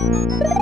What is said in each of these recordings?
Thank you.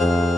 you